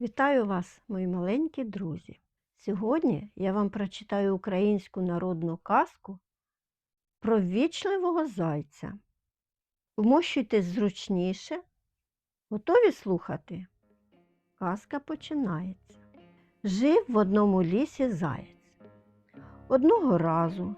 Вітаю вас, мої маленькі друзі! Сьогодні я вам прочитаю українську народну казку про ввічливого зайця. Вмощуйтесь зручніше. Готові слухати? Казка починається. Жив в одному лісі заєць. Одного разу,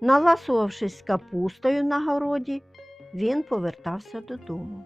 наласувавшись капустою на городі, він повертався додому.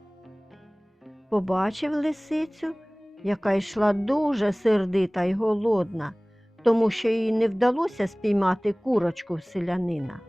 Побачив лисицю яка йшла дуже сердита й голодна, тому що їй не вдалося спіймати курочку в селянина.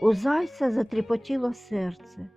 У зайця затріпотіло серце.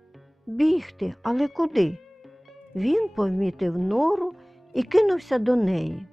Бігти, але куди? Він помітив нору і кинувся до неї.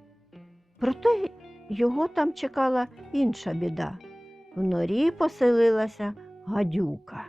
Проте його там чекала інша біда. В норі поселилася гадюка.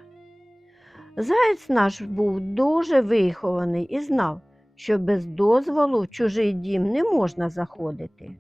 Заєць наш був дуже вихований і знав, що без дозволу в чужий дім не можна заходити.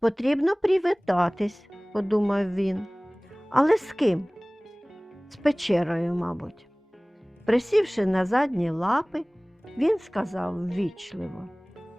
Потрібно привітатись, подумав він. Але з ким? З печерою, мабуть. Присівши на задні лапи, він сказав ввічливо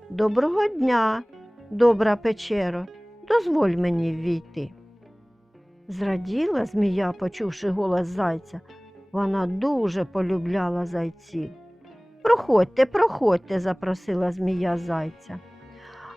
Доброго дня, добра печеро, дозволь мені ввійти. Зраділа змія, почувши голос зайця, вона дуже полюбляла зайців. Проходьте, проходьте, запросила змія зайця.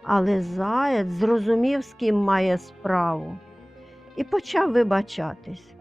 Але заєць зрозумів, з ким має справу, і почав вибачатись.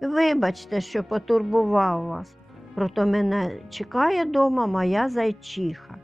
Вибачте, що потурбував вас, проте мене чекає дома моя зайчиха,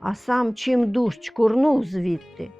а сам чим душ курнув звідти.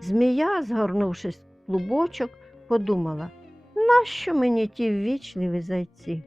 Змія, згорнувшись в клубочок, подумала, нащо мені ті ввічливі зайці?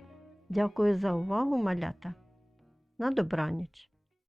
Дякую за увагу, малята. На добраніч.